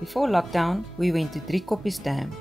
Before lockdown, we went to Driekoppies Dam.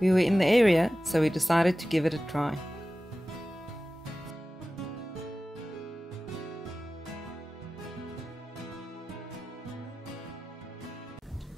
We were in the area, so we decided to give it a try.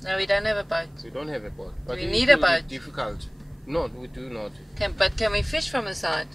No, we don't have a boat. We don't have a boat. But we it need a will be boat? Difficult. No, we do not. Can, but can we fish from the side?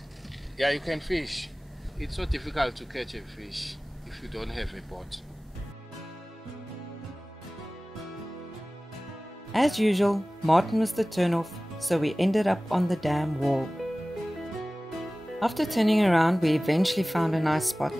Yeah, you can fish. It's so difficult to catch a fish if you don't have a boat. As usual, Martin was the turnoff, so we ended up on the dam wall. After turning around, we eventually found a nice spot.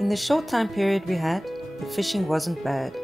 In the short time period we had, the fishing wasn't bad.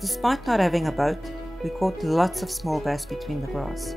Despite not having a boat, we caught lots of small bass between the grass.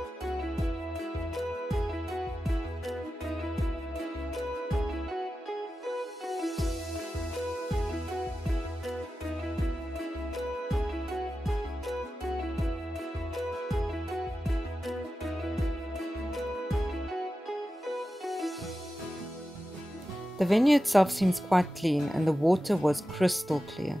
The venue itself seems quite clean and the water was crystal clear.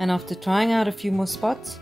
And after trying out a few more spots,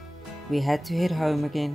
we had to head home again.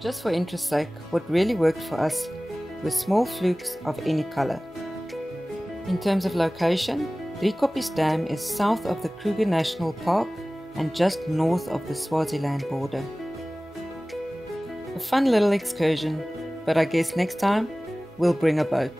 Just for interest's sake, what really worked for us were small flukes of any color. In terms of location, Driekoppies Dam is south of the Kruger National Park and just north of the Swaziland border. A fun little excursion, but I guess next time we'll bring a boat.